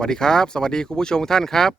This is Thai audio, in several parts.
วัสดีครับ สวัสดีคุณผู้ชมท่านครับ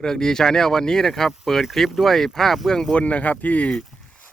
เรื่องดีชาแนลวันนี้นะครับ เปิดคลิปด้วยภาพเบื้องบนนะครับ ที่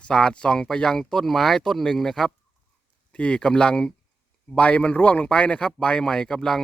สาดส่องไปยังต้นไม้ต้นหนึ่งนะครับ ที่กำลังใบมันร่วงลงไปนะครับ ใบใหม่กำลัง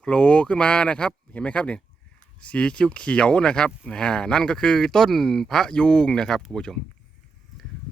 โผล่ขึ้นมานะครับ เห็นไหมครับนี่สีเขียวๆนะครับนั่นก็คือต้นพระยูงนะครับคุณผู้ชม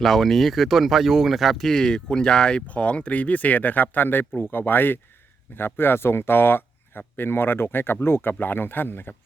เหล่านี้คือต้นพระยูงนะครับ ที่คุณยายผองตรีวิเศษนะครับ ท่านได้ปลูกเอาไว้นะครับ เพื่อส่งต่อ ครับเป็นมรดกให้กับลูกกับหลานของท่านนะครับ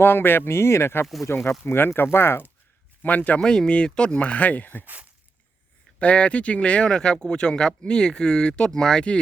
มองแบบนี้นะครับคุณผู้ชมครับเหมือนกับว่ามันจะไม่มีต้นไม้ แต่ที่จริงแล้วนะครับคุณผู้ชมครับ นี่คือต้นไม้ที่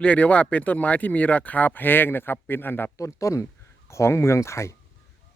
เรียกได้ว่าเป็นต้นไม้ที่มีราคาแพงนะครับ เป็นอันดับต้นๆของเมืองไทย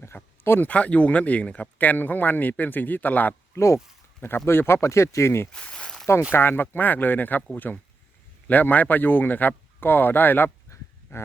นะครับ ต้นพระยูงนั่นเองนะครับ แก่นของมันนี่เป็นสิ่งที่ตลาดโลกนะครับ โดยเฉพาะประเทศจีนนี่ต้องการมาก ๆเลยนะครับคุณผู้ชม และไม้พะยุงนะครับ ก็ได้รับ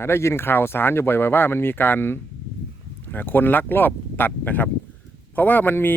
ได้ยินข่าวสารอยู่บ่อยๆว่ามันมีการคนลักลอบตัดนะครับ เพราะว่ามันมี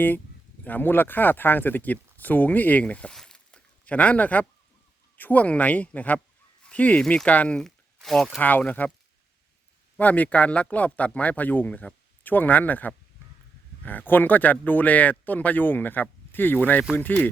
มูลค่าทางเศรษฐกิจสูงนี่เองนะครับ ฉะนั้นนะครับช่วงไหนนะครับที่มีการออกข่าวนะครับ ว่ามีการลักลอบตัดไม้พยุงนะครับ ช่วงนั้นนะครับคนก็จะดูแลต้นพยุงนะครับ ที่อยู่ในพื้นที่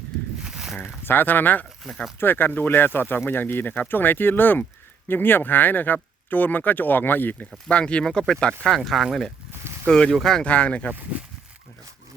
สาธารณะนะครับ ช่วยกันดูแลสอดส่องเป็นอย่างดีนะครับ ช่วงไหนที่เริ่มเงียบๆหายนะครับ โจรมันก็จะออกมาอีกนะครับ บางทีมันก็ไปตัดข้างทางนั่นเนี่ยเกิดอยู่ข้างทางนะครับ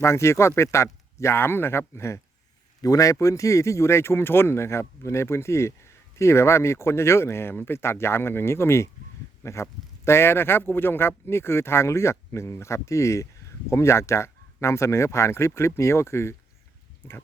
บางทีก็ไปตัดหยามนะครับ อยู่ในพื้นที่ที่อยู่ในชุมชนนะครับ อยู่ในพื้นที่ที่แบบว่ามีคนเยอะๆเนี่ยมันไปตัดหยามกันอย่างนี้ก็มีนะครับ แต่นะครับคุณผู้ชมครับนี่คือทางเลือกหนึ่งนะครับ ที่ผมอยากจะนำเสนอผ่านคลิปคลิปนี้ก็คือครับ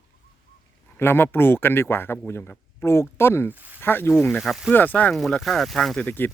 เรามาปลูกกันดีกว่าครับคุณผู้ชมครับ ปลูกต้นพะยูงนะครับ เพื่อสร้างมูลค่าทางเศรษฐกิจ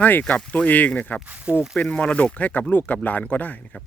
ให้กับตัวเองนะครับปลูกเป็นมรดกให้กับลูกกับหลานก็ได้นะครับ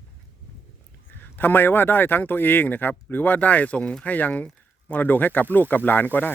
ทำไมว่าได้ทั้งตัวเองนะครับ หรือว่าได้ส่งให้ยังมรดกให้กับลูกกับหลานก็ได้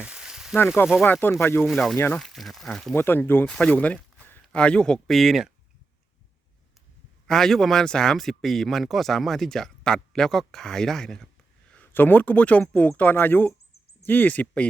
นั่นก็เพราะว่าต้นพะยุงเหล่านี้เนาะนะครับสมมติต้นยุงพะยุงตัวนี้ อายุหกปีเนี่ยอายุประมาณสามสิบปี มันก็สามารถที่จะตัดแล้วก็ขายได้นะครับ สมมุติคุณผู้ชมปลูกตอนอายุ 20 ปี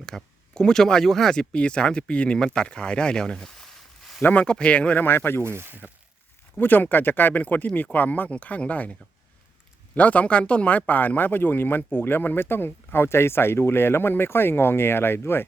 นะครับคุณผู้ชมอายุ 50 ปี 30 ปีนี่มันตัดขายได้แล้วนะครับ แล้วมันก็แพงด้วยนะไม้พะยุงนี่นะครับคุณผู้ชมก็จะกลายเป็นคนที่มีความมั่งคั่งได้นะครับ แล้วสำคัญต้นไม้ป่าไม้พะยุงนี่มันปลูกแล้วมันไม่ต้องเอาใจใส่ดูแลแล้วมันไม่ค่อยงองแงอะไรด้วย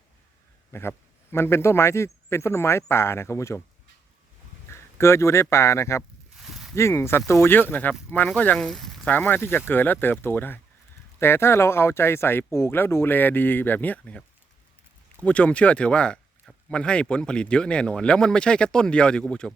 นะครับ มันเป็นต้นไม้ที่เป็นต้นไม้ป่านะครับคุณผู้ชม เกิดอยู่ในป่านะครับ ยิ่งศัตรูเยอะนะครับ มันก็ยังสามารถที่จะเกิดและเติบโตได้ แต่ถ้าเราเอาใจใส่ปลูกแล้วดูแลดีแบบนี้นะครับคุณผู้ชมเชื่อเถอะว่า ครับมันให้ผลผลิตเยอะแน่นอน แล้วมันไม่ใช่แค่ต้นเดียวสิคุณผู้ชม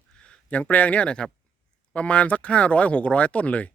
อย่างแปลงเนี้ยนะครับ ประมาณสักห้าร้อยหกร้อยต้นเลย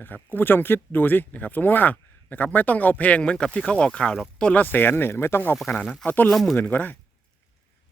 นะครับคุณผู้ชมคิดดูสินะครับสมมติว่าอ้านะครับไม่ต้องเอาแพงเหมือนกับที่เขาออกข่าวหรอกต้นละแสนเนี่ยไม่ต้องเอาขนาดนั้นเอาต้นละหมื่นก็ได้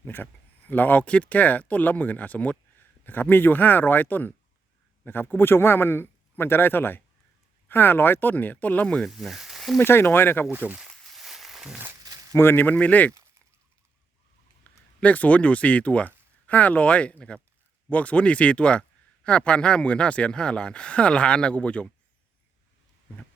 นะครับเราเอาคิดแค่ต้นละหมื่นอะสมมตินะครับมีอยู่ห้าร้อยต้นนะครับคุณผู้ชมว่ามันมันจะได้เท่าไหร่ห้าร้อยต้นเนี่ยต้นละหมื่นนะมันไม่ใช่น้อยนะครับคุณผู้ชมหมื่นนี่มันมีเลข เลขศูนย์อยู่สี่ตัวห้าร้อยนะครับ บวกศูนย์อีกสี่ตัวห้าพันห้าหมื่นห้าแสนห้าล้านห้าล้านนะคุณผู้ชมนะครับ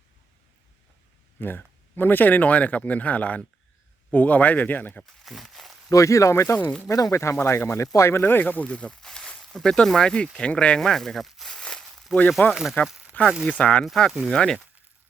เนี่ยมันไม่ใช่น้อยๆนะครับ เงินห้าล้านปลูกเอาไว้แบบนี้นะครับ โดยที่เราไม่ต้องไม่ต้องไปทำอะไรกับมันเลยปล่อยมันเลยครับคุณผู้ชมครับ มันเป็นต้นไม้ที่แข็งแรงมากนะครับโดยเฉพาะนะครับ ภาคอีสานภาคเหนือเนี่ย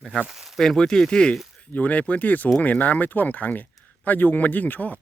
นะครับ เป็นพื้นที่ที่อยู่ในพื้นที่สูงเนี่ยน้ำไม่ท่วมขังเนี่ยพะยุงมันยิ่งชอบ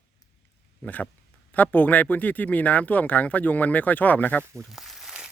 นะครับ ถ้าปลูกในพื้นที่ที่มีน้ำท่วมขังพะยุงมันไม่ค่อยชอบนะครับ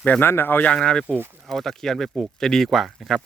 แบบนั้นนะเอายางนาไปปลูก เอาตะเคียนไปปลูกจะดีกว่านะครับ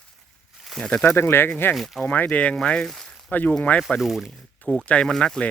เนี่ยแต่ถ้าตั้งแหลกแห้งๆเอาไม้แดงไม้พะยุงไม้ประดูนี่ถูกใจมันนักแล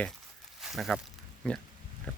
นะครับเนี่ยครับ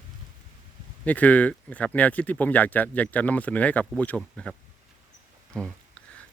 นี่คือนะครับแนวคิดที่ผมอยากจะอยากจะนำมาเสนอให้กับคุณผู้ชมนะครับ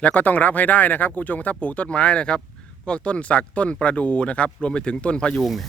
แล้วก็ต้องรับให้ได้นะครับคุณผู้ชมถ้าปลูกต้นไม้นะครับ พวกต้นสักต้นประดูนะครับ รวมไปถึงต้นพะยุงเนี่ย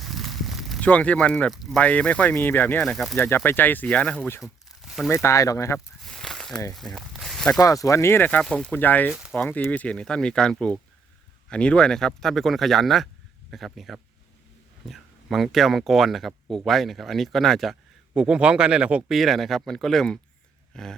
ช่วงที่มันแบบใบไม่ค่อยมีแบบนี้นะครับ อย่าอย่าไปใจเสียนะคุณผู้ชม มันไม่ตายหรอกนะครับเออนะครับแล้วก็สวนนี้นะครับของคุณยายของตีวิเศษนี่ท่านมีการปลูก อันนี้ด้วยนะครับ ท่านเป็นคนขยันนะนะครับนี่ครับมังแก้วมังกรนะครับ ปลูกไว้นะครับ อันนี้ก็น่าจะปลูกพร้อมๆกันเลยแหละหกปีแหละนะครับ มันก็เริ่มอ่า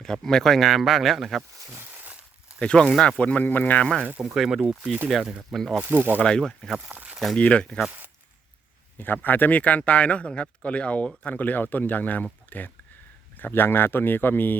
นะครับไม่ค่อยงามบ้างแล้วนะครับ แต่ช่วงหน้าฝนมันมันงามมากนะผมเคยมาดูปีที่แล้วนะครับ มันออกลูกออกอะไรด้วยนะครับ อย่างดีเลยนะครับ นี่ครับอาจจะมีการตายเนาะนะครับ ก็เลยเอาท่านก็เลยเอาต้นยางนามาปลูกแทนนะครับยางนาต้นนี้ก็มี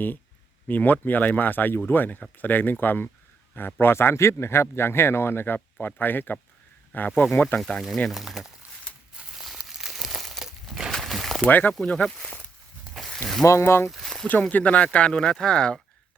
มีมดมีอะไรมาอาศัยอยู่ด้วยนะครับ แสดงถึงความปลอดสารพิษนะครับ อย่างแน่นอนนะครับ ปลอดภัยให้กับพวกมดต่างๆ อย่างแน่นอนนะครับ สวยครับคุณผู้ชมครับ มองมองผู้ชมจินตนาการดูนะ ถ้า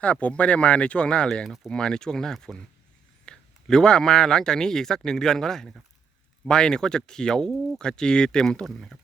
ถ้าผมไม่ได้มาในช่วงหน้าแรงนะผมมาในช่วงหน้าฝนหรือว่ามาหลังจากนี้อีกสักหนึ่งเดือนก็ได้นะครับ ใบเนี่ยก็จะเขียวขจีเต็มต้นนะครับ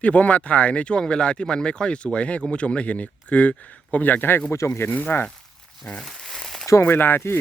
ที่ผมมาถ่ายในช่วงเวลาที่มันไม่ค่อยสวยให้คุณผู้ชมได้เห็นนี่คือ ผมอยากจะให้คุณผู้ชมเห็นว่าช่วงเวลาที่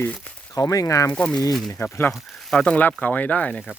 เขาไม่งามก็มีนะครับ เราเราต้องรับเขาให้ได้นะครับ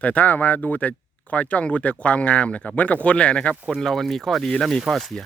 แต่ถ้ามาดูแต่คอยจ้องดูแต่ความงามนะครับ เหมือนกับคนแหละนะครับ คนเรามันมีข้อดีและมีข้อเสีย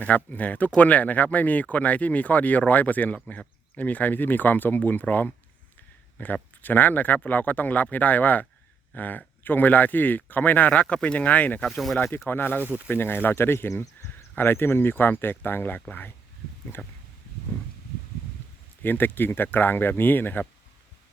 นะครับทุกคนแหละนะครับ ไม่มีคนไหนที่มีข้อดีร้อยเปอร์เซ็นต์หรอกนะครับ ไม่มีใครที่มีความสมบูรณ์พร้อมนะครับ ฉะนั้นนะครับเราก็ต้องรับให้ได้ว่า ช่วงเวลาที่เขาไม่น่ารักเขาเป็นยังไงนะครับ ช่วงเวลาที่เขาน่ารักที่สุดเป็นยังไง เราจะได้เห็นอะไรที่มันมีความแตกต่างหลากหลายนะครับ เห็นแต่กิ่งแต่กลางแบบนี้นะครับ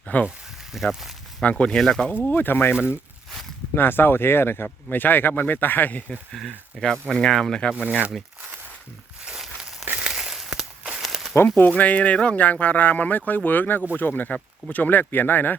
โอ้นะครับ บางคนเห็นแล้วก็โอ้ยทำไมมันน่าเศร้าเท้นะครับ ไม่ใช่ครับมันไม่ตายนะครับ มันงามนะครับ มันงามนี่ผมปลูกในในร่องยางพารามันไม่ค่อยเวิร์กนะคุณผู้ชมนะครับคุณผู้ชมแลกเปลี่ยนได้นะ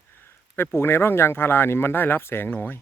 ปปลูกในร่องยางพารานี่มันได้รับแสงน้อย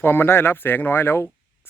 พอมันได้รับแสงน้อยแล้ว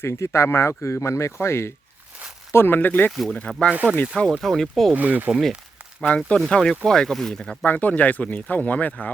สิ่งที่ตามมาก็คือมันไม่ค่อยต้นมันเล็ก ๆ อยู่นะครับ บางต้นนี่เท่าเท่านิ้วโป้มือผมนี่บางต้นเท่านิ้วก้อยก็มีนะครับ บางต้นใหญ่สุดนี่เท่าหัวแม่เท้า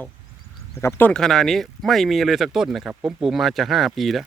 นะครับ ต้นขนาดนี้ไม่มีเลยสักต้นนะครับ ผมปลูกมาจะห้าปีแล้ว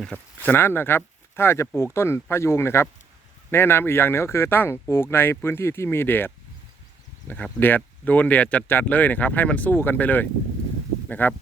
นะครับฉะนั้นนะครับ ถ้าจะปลูกต้นพะยุงนะครับ แนะนำอีกอย่างหนึ่งก็คือต้องปลูกในพื้นที่ที่มีแดด นะครับแดดโดนแดดจัดๆเลยนะครับ ให้มันสู้กันไปเลยนะครับ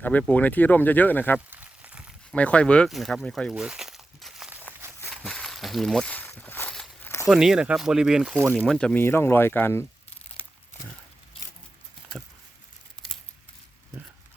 ถ้าไปปลูกในที่ร่มเยอะๆนะครับ ไม่ค่อยเวิร์กนะครับ ไม่ค่อยเวิร์กมีมดต้นนี้นะครับ บริเวณโคนนี่มันจะมีร่องรอยการ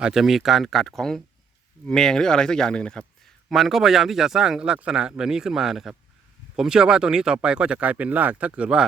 อาจจะมีการกัดของแมงหรืออะไรสักอย่างหนึ่งนะครับ มันก็พยายามที่จะสร้างลักษณะแบบนี้ขึ้นมานะครับ ผมเชื่อว่าตรงนี้ต่อไปก็จะกลายเป็นราก ถ้าเกิดว่า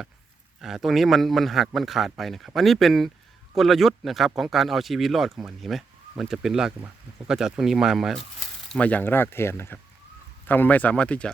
ตรงนี้มันมันหักมันขาดไปนะครับ อันนี้เป็นกลยุทธ์นะครับของการเอาชีวิตรอดของมันเห็นไหมมันจะเป็นรากขึ้นมาก็จะตรงนี้มามามาอย่างรากแทนนะครับ ถ้ามันไม่สามารถที่จะ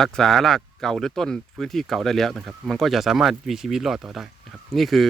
รักษารากเก่าหรือต้นพื้นที่เก่าได้แล้วนะครับ มันก็จะสามารถมีชีวิตรอดต่อได้นะครับ นี่คือ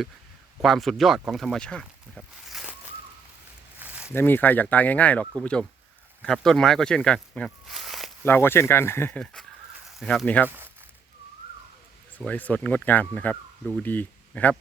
ความสุดยอดของธรรมชาตินะครับไม่มีใครอยากตายง่ายๆหรอกคุณผู้ชมครับ ต้นไม้ก็เช่นกันนะครับ เราก็เช่นกันนะครับนี่ครับ สวยสดงดงามนะครับ ดูดีนะครับ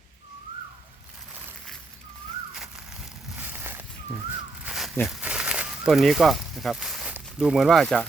เนี่ยต้นนี้ก็นะครับ ดูเหมือนว่าจะ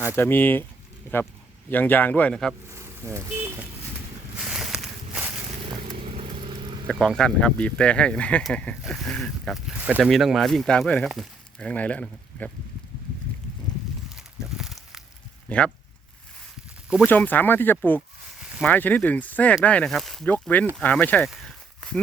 อาจจะมีนะครับยางๆด้วยนะครับเจ้าของท่านนะครับบีบแต่ให้ครับ ก็จะมีน้องหมาวิ่งตามด้วยนะครับไปข้างในแล้วนะครับนี่ครับคุณผู้ชมสามารถที่จะปลูก ไม้ชนิดอื่นแทรกได้นะครับ ยกเว้นอ่าไม่ใช่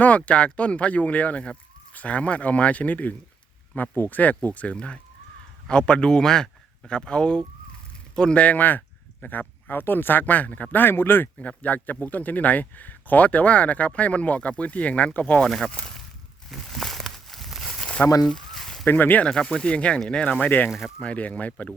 นอกจากต้นพะยุงแล้วนะครับ สามารถเอาไม้ชนิดอื่น มาปลูกแทรกปลูกเสริมได้ เอาประดูมานะครับ เอาต้นแดงมานะครับ เอาต้นสักมานะครับ ได้หมดเลยนะครับ อยากจะปลูกต้นชนิดไหน ขอแต่ว่านะครับให้มันเหมาะกับพื้นที่แห่งนั้นก็พอนะครับ ถ้ามันเป็นแบบนี้นะครับ พื้นที่แห้งๆนี่แนะนำไม้แดงนะครับ ไม้แดงไม้ประดู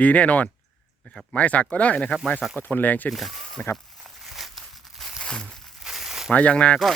ดีแน่นอนนะครับ ไม้สักก็ได้นะครับ ไม้สักก็ทนแรงเช่นกันนะครับ อืมไม้ยางนาก็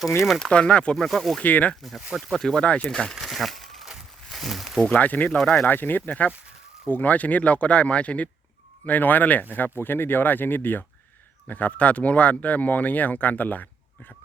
ตรงนี้มันตอนหน้าฝนมันก็โอเคนะนะครับก็ก็ถือว่าได้เช่นกันนะครับปลูกหลายชนิดเราได้หลายชนิดนะครับปลูกน้อยชนิดเราก็ได้ไม้ชนิดน้อยๆนั่นแหละนะครับปลูกชนิดเดียวได้ชนิดเดียวนะครับ ถ้าสมมติว่าได้มองในแง่ของการตลาดนะครับ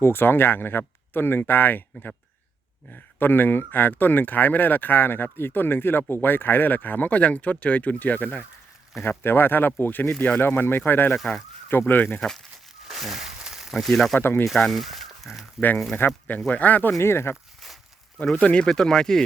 ปลูกสองอย่างนะครับ ต้นหนึ่งตายนะครับต้นหนึ่งต้นหนึ่งขายไม่ได้ราคานะครับ อีกต้นหนึ่งที่เราปลูกไว้ขายได้ราคา มันก็ยังชดเชยจุนเจือกันได้ นะครับ แต่ว่าถ้าเราปลูกชนิดเดียวแล้วมันไม่ค่อยได้ราคาจบเลยนะครับ บางทีเราก็ต้องมีการแบ่งนะครับ แบ่งด้วยอ่าต้นนี้นะครับมาดูต้นนี้เป็นต้นไม้ที่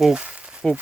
ปลูกปลูก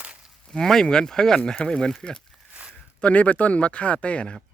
ไม่เหมือนเพื่อนนะไม่เหมือนเพื่อนต้นนี้เป็นต้นมะค่าแต้นะครับ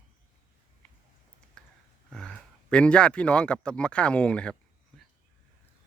เป็นญาติพี่น้องกับมะค่ามงนะครับ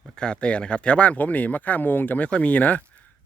มะข่าแต่นะครับ แถวบ้านผมนี่มะข่ามงจะไม่ค่อยมีนะ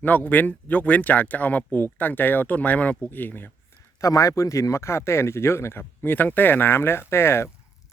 นอกเว้นยกเว้นจากจะเอามาปลูกตั้งใจเอาต้นไม้มันมาปลูกเองนะครับ ถ้าไม้พื้นถิ่นมะข่าแต้นี่จะเยอะนะครับ มีทั้งแต้น้ำและแต้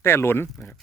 แต้หลนนะครับ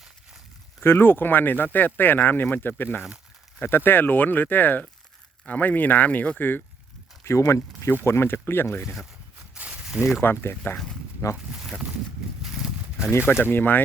คือลูกของมันเนี่ยตอนแต้แต้น้ำเนี่ยมันจะเป็นหนามแต่ถ้าแต้หลนหรือแต้ไม่มีน้ำนี่ก็คือผิวมันผิวผลมันจะเกลี้ยงเลยนะครับ อันนี่คือความแตกต่างเนาะครับ อันนี้ก็จะมีไม้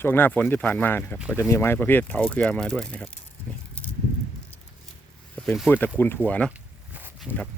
ช่วงหน้าฝนที่ผ่านมานะครับ ก็จะมีไม้ประเภทเถาเครือมาด้วยนะครับจะเป็นพืชตระกูลถั่วเนาะนะครับ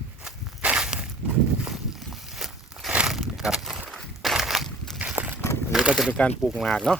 นี้ก็จะเป็นการปลูกหมากเนาะ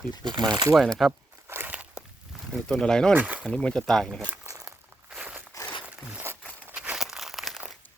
ที่ปลูกหมากด้วยนะครับอันนี้ต้นอะไรนาะนี่อันนี้มือนจะตายนะครับ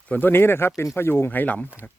ส่วนต้นนี้นะครับ เป็นพะยูงไหหลำนะครับ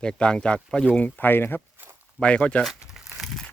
แตกต่างจากพะยุงไทยนะครับ ใบเขาจะ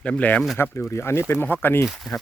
แหลมๆนะครับเรียวๆอันนี้เป็นมะฮอกกานีนะครับ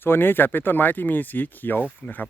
โซนนี้จะเป็นต้นไม้ที่มีสีเขียวนะครับ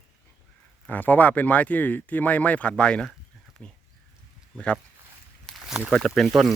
อ่าเพราะว่าเป็นไม้ที่ที่ไม่ไม่ผัดใบนะ นะครับนี่นะครับ อันนี้ก็จะเป็นต้น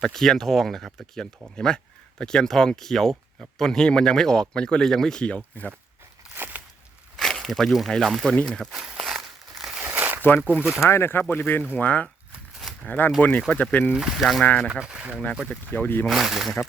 ตะเคียนทองนะครับ ตะเคียนทองเห็นไหมตะเคียนทองเขียวครับต้นนี้มันยังไม่ออกมันก็เลยยังไม่เขียวนะครับนี่พยุงไหหลำต้นนี้นะครับ ส่วนกลุ่มสุดท้ายนะครับ บริเวณหัวด้านบนนี่ก็จะเป็นยางนานะครับ ยางนาก็จะเขียวดีมากๆเลยนะครับ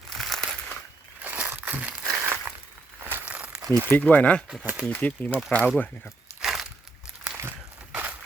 มีพริกด้วยนะนะครับ มีพริกมีมะพร้าวด้วยนะครับ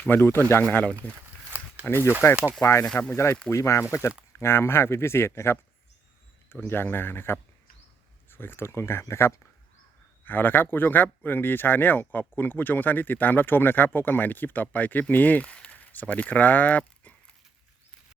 มาดูต้นยางนาเรานี่ครับ อันนี้อยู่ใกล้ข้อควายนะครับ มันจะได้ปุ๋ยมามันก็จะงามมากเป็นพิเศษนะครับ ต้นยางนานะครับ สวยต้นก็งามนะครับเอาละครับคุณผู้ชมครับเรื่องดีชาแนลขอบคุณคุณผู้ชมท่านที่ติดตามรับชมนะครับ พบกันใหม่ในคลิปต่อไปคลิปนี้ สวัสดีครับ